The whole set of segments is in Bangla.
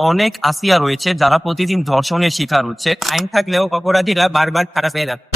অনেক আসিয়া রয়েছে যারা প্রতিদিন ধর্ষণের শিকার হচ্ছে। আইন থাকলেও অপরাধীরা বারবার খারাপ হয়ে যাচ্ছে।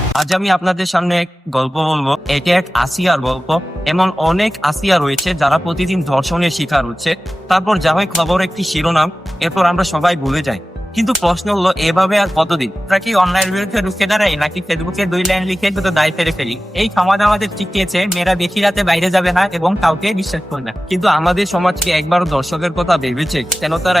আজ আমি আপনাদের সামনে এক গল্প বলব। এটা এক আসিয়ার গল্প। এমন অনেক আসিয়া রয়েছে যারা প্রতিদিন ধর্ষণের শিকার হচ্ছে। তারপর যা হয় খবর একটি শিরোনাম। এরপর আমরা সবাই ভুলে যাই। কিন্তু প্রশ্ন হলো এভাবে আর কতদিন? আমরা কি অন্যায়ের বিরুদ্ধে রুখে দাঁড়াই নাকি ফেসবুকে দুই লাইন লিখে দুটো দায় ফেলে ফেলি? এই সমাজ আমাদের শিখিয়েছে মেয়েরা বেশি রাতে বাইরে যাবে না এবং কাউকে বিশ্বাস করবে না। কিন্তু আমাদের সমাজকে একবারও দর্শকের কথা ভেবেছে কেন তারা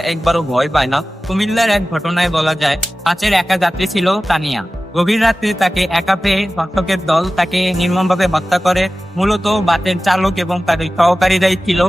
একবারও ভয় পায় না? কুমিল্লার এক ঘটনায় বলা যায় পাঁচের একা যাত্রী ছিল তানিয়া। গভীর রাত্রে তাকে একা পেয়ে দর্শকের দল তাকে নির্মমভাবে হত্যা করে। মূলত বাসের চালক এবং তার সহকারীরাই ছিল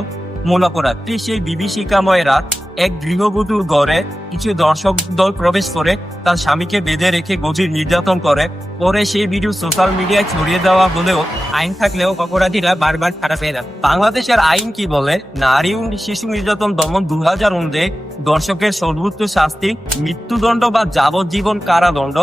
মূল অপরাধ। সেই বিভীষিকাময় রাত এক গৃহবধূর ঘরে কিছু দর্শক দল প্রবেশ করে, তার স্বামীকে বেঁধে রেখে গভীর নির্যাতন করে। পরে সেই ভিডিও সোশ্যাল মিডিয়ায় ছড়িয়ে দেওয়া হলেও আইন থাকলেও অপরাধীরা বারবার খারাপ হয়ে যাচ্ছে বাংলাদেশের আইন কি বলে? নারী ও শিশু নির্যাতন দমন দু হাজার অনুযায়ী দর্শকের সর্বোচ্চ শাস্তি, মৃত্যুদণ্ড বা যাবজ্জীবন কারাদণ্ড।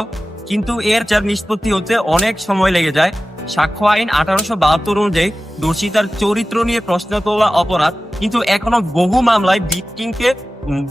কিন্তু এর যার নিষ্পত্তি হতে অনেক সময় লেগে যায়। সাক্ষ্য আইন আঠারোশো বাহাত্তর অনুযায়ী দোষিতার চরিত্র নিয়ে প্রশ্ন তোলা অপরাধ। কিন্তু এখনও বহু মামলায় ভিকটিমকে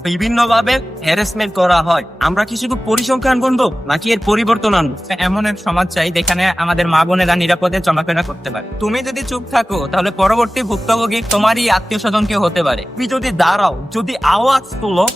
বিভিন্ন ভাবে হ্যারাসমেন্ট করা হয়। আমরা কি শুধু পরিসংখ্যান গণব নাকি এর পরিবর্তন আনব? এমন এক সমাজ চাই যেখানে আমাদের মা বোনেরা নিরাপদে চলাফেরা করতে পারে। তুমি যদি চুপ থাকো তাহলে পরবর্তী ভুক্তভোগী তোমারই আত্মীয় স্বজন কেউ হতে পারে। তুমি যদি দাঁড়াও যদি আওয়াজ তোলো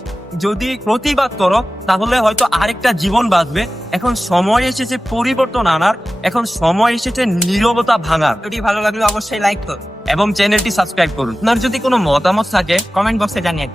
যদি প্রতিবাদ করো তাহলে হয়তো আরেকটা জীবন বাঁচবে। এখন সময় এসেছে পরিবর্তন আনার এখন সময় এসেছে নীরবতা ভাঙার। যদি ভালো লাগলে অবশ্যই লাইক করো। এবং চ্যানেলটি সাবস্ক্রাইব করুন আপনার যদি কোনো মতামত থাকে কমেন্ট বক্সে জানিয়ে।